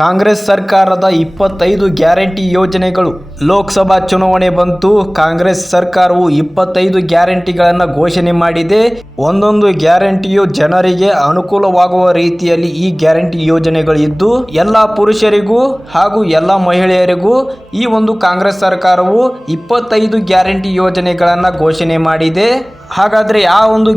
ಕಾಂಗ್ರೆಸ್ ಸರ್ಕಾರದ ಇಪ್ಪತ್ತೈದು ಗ್ಯಾರಂಟಿ ಯೋಜನೆಗಳು. ಲೋಕಸಭಾ ಚುನಾವಣೆ ಬಂತು. ಕಾಂಗ್ರೆಸ್ ಸರ್ಕಾರವು ಇಪ್ಪತ್ತೈದು ಗ್ಯಾರಂಟಿಗಳನ್ನು ಘೋಷಣೆ ಮಾಡಿದೆ. ಒಂದೊಂದು ಗ್ಯಾರಂಟಿಯು ಜನರಿಗೆ ಅನುಕೂಲವಾಗುವ ರೀತಿಯಲ್ಲಿ ಈ ಗ್ಯಾರಂಟಿ ಯೋಜನೆಗಳಿದ್ದು ಎಲ್ಲ ಪುರುಷರಿಗೂ ಹಾಗೂ ಎಲ್ಲ ಮಹಿಳೆಯರಿಗೂ ಈ ಒಂದು ಕಾಂಗ್ರೆಸ್ ಸರ್ಕಾರವು ಇಪ್ಪತ್ತೈದು ಗ್ಯಾರಂಟಿ ಯೋಜನೆಗಳನ್ನು ಘೋಷಣೆ ಮಾಡಿದೆ. ಹಾಗಾದರೆ ಆ ಒಂದು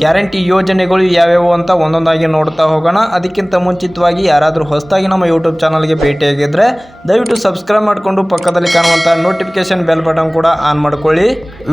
ಗ್ಯಾರಂಟಿ ಯೋಜನೆಗಳು ಯಾವ್ಯಾವು ಅಂತ ಒಂದೊಂದಾಗಿ ನೋಡ್ತಾ ಹೋಗೋಣ. ಅದಕ್ಕಿಂತ ಮುಂಚಿತವಾಗಿ ಯಾರಾದರೂ ಹೊಸದಾಗಿ ನಮ್ಮ ಯೂಟ್ಯೂಬ್ ಚಾನಲ್ಗೆ ಭೇಟಿಯಾಗಿದ್ದರೆ ದಯವಿಟ್ಟು ಸಬ್ಸ್ಕ್ರೈಬ್ ಮಾಡಿಕೊಂಡು ಪಕ್ಕದಲ್ಲಿ ಕಾಣುವಂಥ ನೋಟಿಫಿಕೇಷನ್ ಬೆಲ್ ಬಟನ್ ಕೂಡ ಆನ್ ಮಾಡಿಕೊಳ್ಳಿ.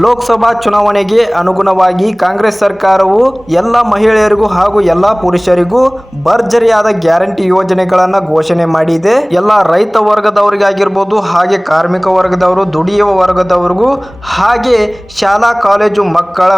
ಲೋಕಸಭಾ ಚುನಾವಣೆಗೆ ಅನುಗುಣವಾಗಿ ಕಾಂಗ್ರೆಸ್ ಸರ್ಕಾರವು ಎಲ್ಲ ಮಹಿಳೆಯರಿಗೂ ಹಾಗೂ ಎಲ್ಲ ಪುರುಷರಿಗೂ ಭರ್ಜರಿಯಾದ ಗ್ಯಾರಂಟಿ ಯೋಜನೆಗಳನ್ನು ಘೋಷಣೆ ಮಾಡಿದೆ. ಎಲ್ಲ ರೈತ ವರ್ಗದವರಿಗಾಗಿರ್ಬೋದು, ಹಾಗೆ ಕಾರ್ಮಿಕ ವರ್ಗದವರು, ದುಡಿಯುವ ವರ್ಗದವರಿಗೂ, ಹಾಗೆ ಶಾಲಾ, ಕಾಲೇಜು ಮಕ್ಕಳ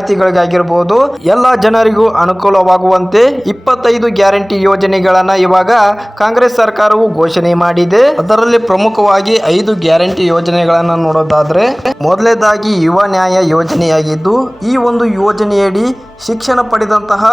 ವಿದ್ಯಾರ್ಥಿಗಳಿಗಾಗಿರ್ಬೋದು. ಎಲ್ಲ ಜನರಿಗೂ ಅನುಕೂಲವಾಗುವಂತೆ ಇಪ್ಪತ್ತೈದು ಗ್ಯಾರಂಟಿ ಯೋಜನೆಗಳನ್ನ ಇವಾಗ ಕಾಂಗ್ರೆಸ್ ಸರ್ಕಾರವು ಘೋಷಣೆ ಮಾಡಿದೆ. ಅದರಲ್ಲಿ ಪ್ರಮುಖವಾಗಿ ಐದು ಗ್ಯಾರಂಟಿ ಯೋಜನೆಗಳನ್ನ ನೋಡೋದಾದ್ರೆ ಮೊದಲನೇದಾಗಿ ಯುವ ನ್ಯಾಯ ಯೋಜನೆಯಾಗಿದ್ದು, ಈ ಒಂದು ಯೋಜನೆಯಡಿ ಶಿಕ್ಷಣ ಪಡೆದಂತಹ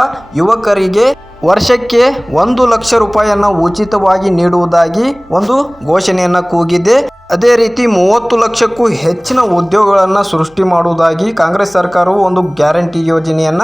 ಯುವಕರಿಗೆ ವರ್ಷಕ್ಕೆ ಒಂದು ಲಕ್ಷ ರೂಪಾಯಿಯನ್ನು ಉಚಿತವಾಗಿ ನೀಡುವುದಾಗಿ ಒಂದು ಘೋಷಣೆಯನ್ನ ಕೂಗಿದೆ. ಅದೇ ರೀತಿ ಮೂವತ್ತು ಲಕ್ಷಕ್ಕೂ ಹೆಚ್ಚಿನ ಉದ್ಯೋಗಗಳನ್ನು ಸೃಷ್ಟಿ ಮಾಡುವುದಾಗಿ ಕಾಂಗ್ರೆಸ್ ಸರ್ಕಾರವು ಒಂದು ಗ್ಯಾರಂಟಿ ಯೋಜನೆಯನ್ನ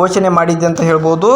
ಘೋಷಣೆ ಮಾಡಿದೆ ಅಂತ ಹೇಳ್ಬೋದು.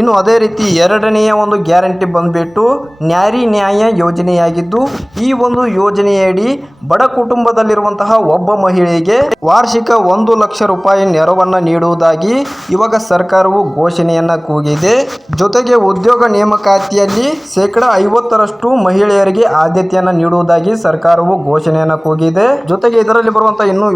ಇನ್ನು ಅದೇ ರೀತಿ ಎರಡನೆಯ ಒಂದು ಗ್ಯಾರಂಟಿ ಬಂದ್ಬಿಟ್ಟು ನ್ಯಾರಿ ನ್ಯಾಯ ಯೋಜನೆಯಾಗಿದ್ದು, ಈ ಒಂದು ಯೋಜನೆಯಡಿ ಬಡ ಕುಟುಂಬದಲ್ಲಿರುವಂತಹ ಒಬ್ಬ ಮಹಿಳೆಗೆ ವಾರ್ಷಿಕ ಒಂದು ಲಕ್ಷ ರೂಪಾಯಿ ನೆರವನ್ನ ನೀಡುವುದಾಗಿ ಇವಾಗ ಸರ್ಕಾರವು ಘೋಷಣೆಯನ್ನ ಕೂಗಿದೆ. ಜೊತೆಗೆ ಉದ್ಯೋಗ ನೇಮಕಾತಿಯಲ್ಲಿ ಶೇಕಡ ಐವತ್ತರಷ್ಟು ಮಹಿಳೆಯರಿಗೆ ಆದ್ಯತೆಯನ್ನು ನೀಡುವುದಾಗಿ ಸರ್ಕಾರವು ಘೋಷಣೆಯನ್ನ ಕೂಗಿದೆ. ಜೊತೆಗೆ ಇದರಲ್ಲಿ ಬರುವಂತಹ ಇನ್ನೂ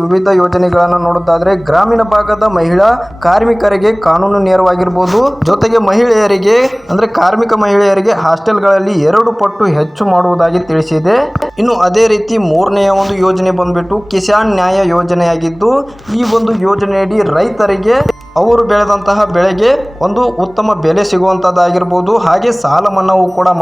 ವಿವಿಧ ಯೋಜನೆಗಳನ್ನು ನೋಡೋದಾದ್ರೆ ಗ್ರಾಮೀಣ ಭಾಗದ ಮಹಿಳಾ ಕಾರ್ಮಿಕರಿಗೆ ಕಾನೂನು ನೇರವಾಗಿರ್ಬೋದು. ಜೊತೆಗೆ ಮಹಿಳೆಯರಿಗೆ, ಅಂದ್ರೆ ಕಾರ್ಮಿಕ ಮಹಿಳೆಯರಿಗೆ ಹಾಸ್ಟೆಲ್ಗಳಲ್ಲಿ ಎರಡು ಪಟ್ಟು ಹೆಚ್ಚು ಮಾಡುವುದಾಗಿ ತಿಳಿಸಿದೆ. ಇನ್ನು ಅದೇ ರೀತಿ ಮೂರನೆಯ ಒಂದು ಯೋಜನೆ ಬಂದ್ಬಿಟ್ಟು ಕಿಸಾನ್ ನ್ಯಾಯ ಯೋಜನೆಯಾಗಿದ್ದು, ಈ ಒಂದು ಯೋಜನೆಯಡಿ ರೈತರಿಗೆ ಅವರು ಬೆಳೆದಂತಹ ಬೆಳೆಗೆ ಒಂದು ಉತ್ತಮ ಬೆಲೆ ಸಿಗುವಂತದ್ದಾಗಿರ್ಬೋದು. ಹಾಗೆ ಸಾಲ ಮನ್ನಾವು ಕೂಡ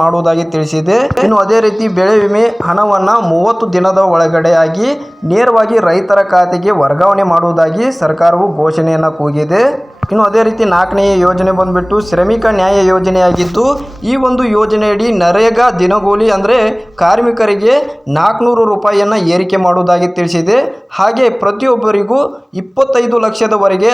ಮಾಡುವುದಾಗಿ ತಿಳಿಸಿದೆ. ಇನ್ನು ಅದೇ ರೀತಿ ಬೆಳೆ ವಿಮೆ ಹಣವನ್ನು ಮೂವತ್ತು ದಿನದ ಒಳಗಡೆಯಾಗಿ ನೇರವಾಗಿ ರೈತರ ಖಾತೆಗೆ ವರ್ಗಾವಣೆ ಮಾಡುವುದಾಗಿ ಸರ್ಕಾರವು ಘೋಷಣೆಯನ್ನು ಕೂಗಿದೆ. ಇನ್ನು ಅದೇ ರೀತಿ ನಾಲ್ಕನೆಯ ಯೋಜನೆ ಬಂದುಬಿಟ್ಟು ಶ್ರಮಿಕ ನ್ಯಾಯ ಯೋಜನೆಯಾಗಿದ್ದು, ಈ ಒಂದು ಯೋಜನೆಯಡಿ ನರೇಗಾ ದಿನಗೂಲಿ ಅಂದರೆ ಕಾರ್ಮಿಕರಿಗೆ ನಾಲ್ಕುನೂರು ರೂಪಾಯಿಯನ್ನು ಏರಿಕೆ ಮಾಡುವುದಾಗಿ ತಿಳಿಸಿದೆ. ಹಾಗೆ ಪ್ರತಿಯೊಬ್ಬರಿಗೂ ಇಪ್ಪತ್ತೈದು ಲಕ್ಷದವರೆಗೆ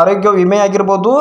ಆರೋಗ್ಯ ವಿಮೆ ಆಗಿರ್ಬೋದು.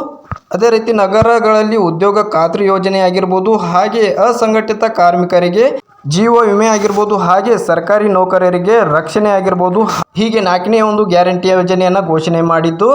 ಅದೇ ರೀತಿ ನಗರಗಳಲ್ಲಿ ಉದ್ಯೋಗ ಖಾತ್ರಿ ಯೋಜನೆ ಆಗಿರ್ಬೋದು. ಹಾಗೆ ಅಸಂಘಟಿತ ಕಾರ್ಮಿಕರಿಗೆ ಜೀವ ವಿಮೆ ಆಗಿರ್ಬೋದು, ಹಾಗೆ ಸರ್ಕಾರಿ ನೌಕರರಿಗೆ ರಕ್ಷಣೆ ಆಗಿರ್ಬೋದು. ಹೀಗೆ ನಾಲ್ಕನೇ ಒಂದು ಗ್ಯಾರಂಟಿ ಯೋಜನೆಯನ್ನ ಘೋಷಣೆ ಮಾಡಿದ್ದು.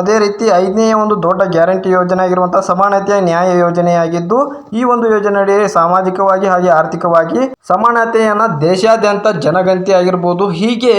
ಅದೇ ರೀತಿ ಐದನೇ ಒಂದು ದೊಡ್ಡ ಗ್ಯಾರಂಟಿ ಯೋಜನೆ ಆಗಿರುವಂತಹ ಸಮಾನತೆಯ ನ್ಯಾಯ ಯೋಜನೆಯಾಗಿದ್ದು, ಈ ಒಂದು ಯೋಜನೆಯಡಿ ಸಾಮಾಜಿಕವಾಗಿ ಹಾಗೆ ಆರ್ಥಿಕವಾಗಿ ಸಮಾನತೆಯನ್ನ ದೇಶಾದ್ಯಂತ ಜನಗಣತಿ ಆಗಿರ್ಬೋದು. ಹೀಗೆ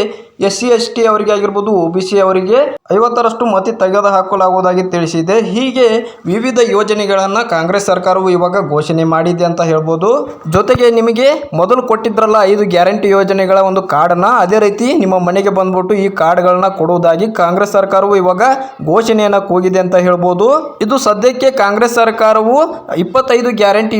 ಎಸ್ ಸಿ ಎಸ್ ಟಿ ಅವರಿಗೆ ಆಗಿರ್ಬೋದು ಒ ಬಿ ಸಿ ಅವರಿಗೆ ಐವತ್ತರಷ್ಟು ಮತಿ ತೆಗೆದು ಹಾಕಲಾಗುವುದಾಗಿ ತಿಳಿಸಿದೆ. ಹೀಗೆ ವಿವಿಧ ಯೋಜನೆಗಳನ್ನು ಕಾಂಗ್ರೆಸ್ ಸರ್ಕಾರವು ಇವಾಗ ಘೋಷಣೆ ಮಾಡಿದೆ ಅಂತ ಹೇಳ್ಬೋದು. ಜೊತೆಗೆ ನಿಮಗೆ ಮೊದಲು ಕೊಟ್ಟಿದ್ರಲ್ಲ ಐದು ಗ್ಯಾರಂಟಿ ಯೋಜನೆಗಳ ಒಂದು ಕಾರ್ಡನ್ನ, ಅದೇ ರೀತಿ ನಿಮ್ಮ ಮನೆಗೆ ಬಂದ್ಬಿಟ್ಟು ಈ ಕಾರ್ಡ್ಗಳನ್ನ ಕೊಡುವುದಾಗಿ ಕಾಂಗ್ರೆಸ್ ಸರ್ಕಾರವು ಇವಾಗ ಘೋಷಣೆಯನ್ನ ಕೂಗಿದೆ ಅಂತ ಹೇಳ್ಬೋದು. ಇದು ಸದ್ಯಕ್ಕೆ ಕಾಂಗ್ರೆಸ್ ಸರ್ಕಾರವು ಇಪ್ಪತ್ತೈದು ಗ್ಯಾರಂಟಿ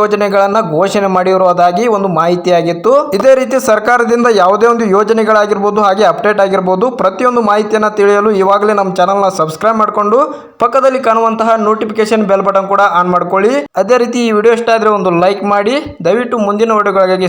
ಯೋಜನೆಗಳನ್ನ ಘೋಷಣೆ ಮಾಡಿರುವುದಾಗಿ ಒಂದು ಮಾಹಿತಿಯಾಗಿತ್ತು. ಇದೇ ರೀತಿ ಸರ್ಕಾರದಿಂದ ಯಾವುದೇ ಒಂದು ಯೋಜನೆಗಳಾಗಿರ್ಬೋದು, ಹಾಗೆ ಅಪ್ಡೇಟ್ ಆಗಿರ್ಬೋದು, ಪ್ರತಿಯೊಂದು ಮಾಹಿತಿಯನ್ನು ತಿಳಿಯಲು ಇವಾಗಲೇ ನಮ್ಮ ಚಾನಲ್ನ ಸಬ್ಸ್ಕ್ರೈಬ್ ಮಾಡಿಕೊಂಡು ಪಕ್ಕದಲ್ಲಿ ಕಾಣುವಂತಹ ನೋಟಿಫಿಕೇಶನ್ ಬೆಲ್ ಬಟನ್ ಕೂಡ ಆನ್ ಮಾಡ್ಕೊಳ್ಳಿ. ಅದೇ ರೀತಿ ಈ ವಿಡಿಯೋ ಇಷ್ಟ ಆದರೆ ಒಂದು ಲೈಕ್ ಮಾಡಿ. ದಯವಿಟ್ಟು ಮುಂದಿನ ವಿಡಿಯೋಗಳಿಗಾಗಿ